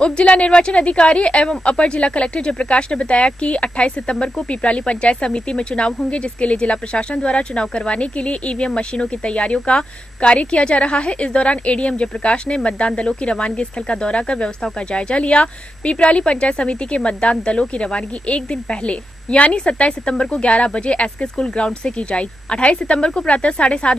उप जिला निर्वाचन अधिकारी एवं अपर जिला कलेक्टर जयप्रकाश ने बताया कि 28 सितंबर को पीपराली पंचायत समिति में चुनाव होंगे, जिसके लिए जिला प्रशासन द्वारा चुनाव करवाने के लिए ईवीएम मशीनों की तैयारियों का कार्य किया जा रहा है। इस दौरान एडीएम जयप्रकाश ने मतदान दलों की रवानगी स्थल का दौरा कर व्यवस्थाओं का जायजा लिया। पीपराली पंचायत समिति के मतदान दलों की रवानगी एक दिन पहले यानी 27 सितंबर को 11 बजे एसके स्कूल ग्राउंड से की जाएगी। 28 सितंबर को प्रातः साढ़े सात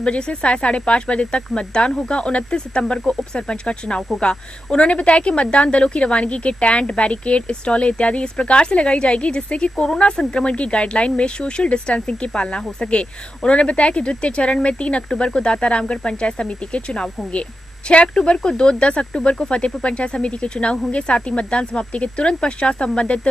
बजे से साढ़े साढ़े पाँच बजे तक मतदान होगा। उनतीस सितंबर को उप सरपंच का चुनाव होगा। उन्होंने बताया कि मतदान दलों की रवानगी के टेंट, बैरिकेड, स्टॉले इत्यादि इस प्रकार से लगाई जाएगी, जिससे कि कोरोना संक्रमण की गाइडलाइन में सोशल डिस्टेंसिंग की पालना हो सके। उन्होंने बताया कि द्वितीय चरण में तीन अक्टूबर को दाता रामगढ़ पंचायत समिति के चुनाव होंगे। छह अक्टूबर को, दो दस अक्टूबर को फतेहपुर पंचायत समिति के चुनाव होंगे। साथ ही मतदान समाप्ति के तुरंत पश्चात संबंधित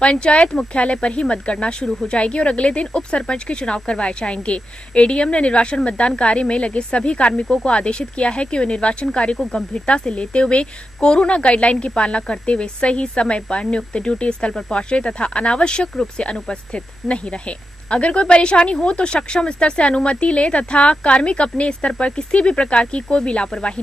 पंचायत मुख्यालय पर ही मतगणना शुरू हो जाएगी और अगले दिन उप सरपंच के चुनाव करवाए जाएँगे। एडीएम ने निर्वाचन मतदान कार्य में लगे सभी कार्मिकों को आदेशित किया है कि वे निर्वाचन कार्य को गंभीरता से लेते हुए कोरोना गाइडलाइन की पालना करते हुए सही समय पर नियुक्त ड्यूटी स्थल पर पहुँचे तथा अनावश्यक रूप से अनुपस्थित नहीं रहे। अगर कोई परेशानी हो तो सक्षम स्तर से अनुमति ले तथा कार्मिक अपने स्तर पर किसी भी प्रकार की कोई भी लापरवाही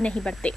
नहीं बरते।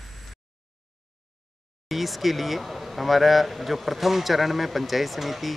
के लिए हमारा जो प्रथम चरण में पंचायत समिति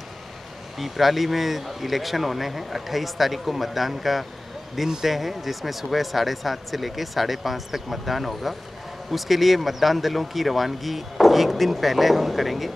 पीपराली में इलेक्शन होने हैं 28 तारीख को मतदान का दिन तय है, जिसमें सुबह साढ़े सात से लेकर साढ़े पाँच तक मतदान होगा। उसके लिए मतदान दलों की रवानगी एक दिन पहले हम करेंगे,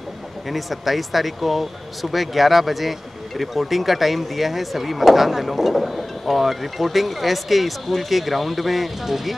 यानी 27 तारीख को सुबह 11 बजे रिपोर्टिंग का टाइम दिया है सभी मतदान दलों को। और रिपोर्टिंग एस के स्कूल के ग्राउंड में होगी,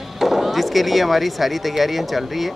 जिसके लिए हमारी सारी तैयारियाँ चल रही है।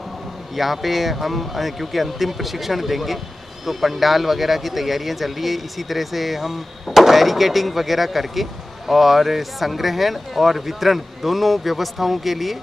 यहाँ पे हम क्योंकि अंतिम प्रशिक्षण देंगे तो पंडाल वगैरह की तैयारियाँ चल रही है। इसी तरह से हम बैरिकेटिंग वगैरह करके और संग्रहण और वितरण दोनों व्यवस्थाओं के लिए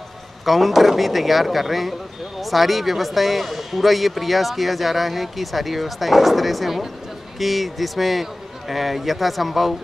काउंटर भी तैयार कर रहे हैं। सारी व्यवस्थाएँ, पूरा ये प्रयास किया जा रहा है कि सारी व्यवस्थाएँ इस तरह से हों कि जिसमें यथासंभव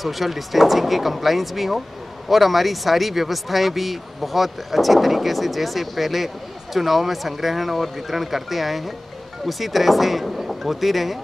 सोशल डिस्टेंसिंग की कंप्लाइंस भी हो और हमारी सारी व्यवस्थाएँ भी बहुत अच्छी तरीके से जैसे पहले चुनाव में संग्रहण और वितरण करते आए हैं, उसी तरह से होती रहे।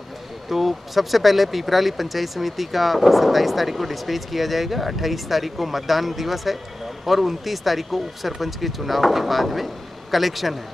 तो सबसे पहले पीपराली पंचायत समिति का 27 तारीख को डिस्पेच किया जाएगा 28 तारीख को मतदान दिवस है और 29 तारीख को उप सरपंच के चुनाव के बाद में कलेक्शन है।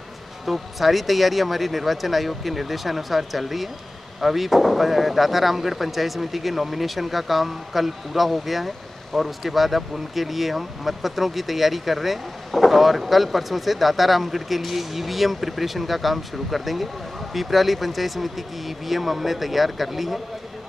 तो सारी तैयारी हमारी निर्वाचन आयोग के निर्देशानुसार चल रही है। अभी दाता रामगढ़ पंचायत समिति के नॉमिनेशन का काम कल पूरा हो गया है और उसके बाद अब उनके लिए हम मतपत्रों की तैयारी कर रहे हैं और कल परसों से दाता रामगढ़ के लिए ईवीएम प्रिपरेशन का काम शुरू कर देंगे। पीपराली पंचायत समिति की ईवीएम हमने तैयार कर ली है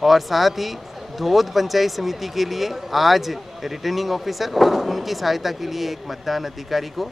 और साथ ही धोध पंचायत समिति के लिए आज रिटर्निंग ऑफिसर और उनकी सहायता के लिए एक मतदान अधिकारी को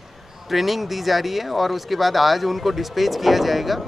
ट्रेनिंग दी जा रही है और उसके बाद आज उनको डिस्पेच किया जाएगा,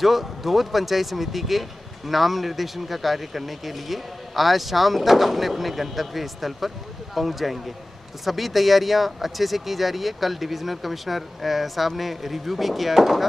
जो धोध पंचायत समिति के नाम निर्देशन का कार्य करने के लिए आज शाम तक अपने अपने गंतव्य स्थल पर पहुँच जाएँगे। तो सभी तैयारियाँ अच्छे से की जा रही है। कल डिविजनल कमिश्नर साहब ने रिव्यू भी किया था।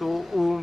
तो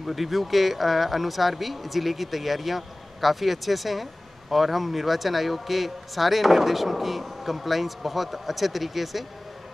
रिव्यू के अनुसार भी ज़िले की तैयारियाँ काफ़ी अच्छे से हैं और हम निर्वाचन आयोग के सारे निर्देशों की कंप्लाइंस बहुत अच्छे तरीके से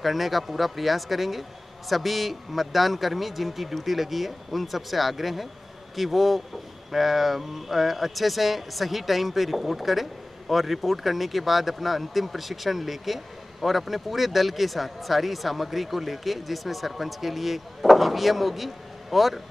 करने का पूरा प्रयास करेंगे। सभी मतदान कर्मी जिनकी ड्यूटी लगी है, उन सबसे आग्रह है कि वो अच्छे से सही टाइम पे रिपोर्ट करें और रिपोर्ट करने के बाद अपना अंतिम प्रशिक्षण लेके और अपने पूरे दल के साथ सारी सामग्री को लेके, जिसमें सरपंच के लिए ईवीएम होगी और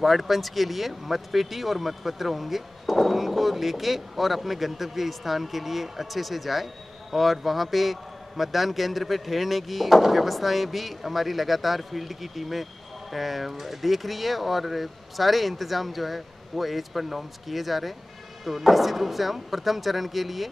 वार्ड पंच के लिए मतपेटी और मतपत्र होंगे, उनको लेके और अपने गंतव्य स्थान के लिए अच्छे से जाए और वहाँ पे मतदान केंद्र पे ठहरने की व्यवस्थाएँ भी हमारी लगातार फ़ील्ड की टीमें देख रही है और सारे इंतज़ाम जो है वो एज पर नॉर्म्स किए जा रहे हैं। तो निश्चित रूप से हम प्रथम चरण के लिए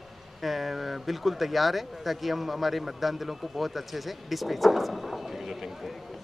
बिल्कुल तैयार हैं ताकि हम हमारे मतदान दलों को बहुत अच्छे से डिस्पेच कर सकें।